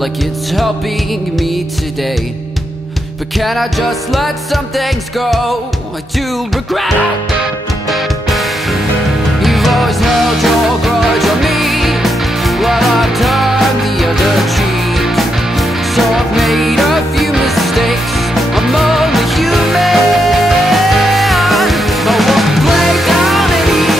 like it's helping me today But can I just let some things go? I do regret it